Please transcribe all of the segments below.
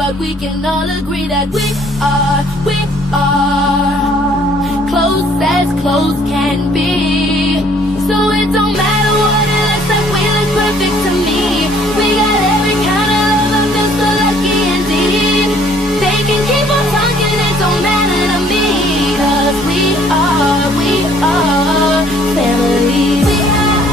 but we can all agree that we are, we are close as close can be.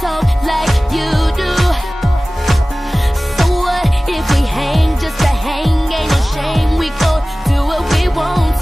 Talk like you do. So what if we hang just to hang? Ain't no shame, we do what we want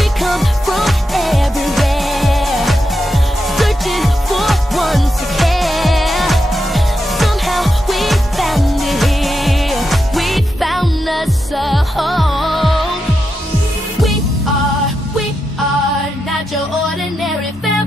we come from everywhere, searching for one to care. Somehow we found it here, we found us a home. We are, we are not your ordinary family,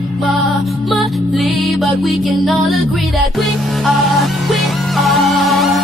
but we can all agree that we are, we are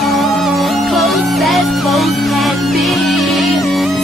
close as close can be.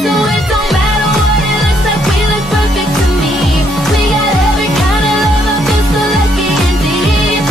So it don't matter what it looks like, we look perfect to me. We got every kind of love, I feel so lucky indeed.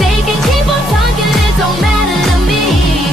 They can keep on talking, it don't matter to me.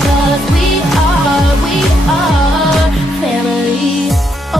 Cause we are, we are family.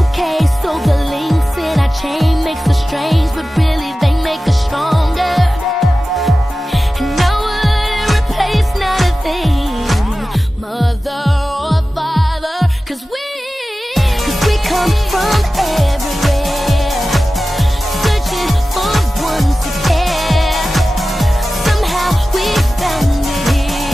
Okay, so the links in our chain makes us strange, but really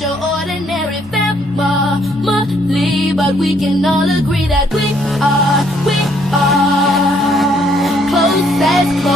your ordinary family, but we can all agree that we are, we are close as close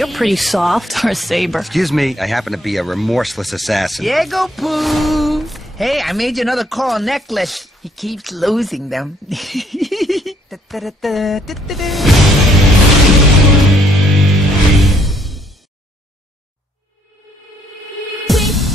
You're pretty soft, or Saber. Excuse me, I happen to be a remorseless assassin. Diego Pooh. Hey, I made you another coral necklace. He keeps losing them. We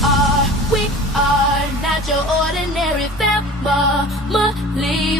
are, we are not your ordinary family,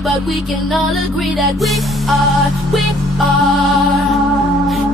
but we can all agree that we are, we are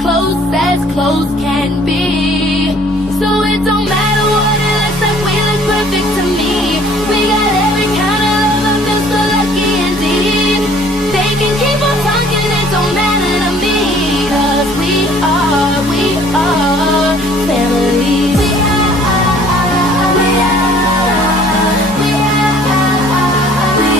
close as close can be. So it don't matter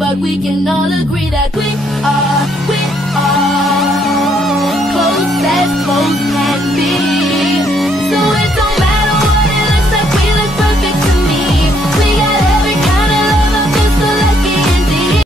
but we can all agree that we are, we are close as close.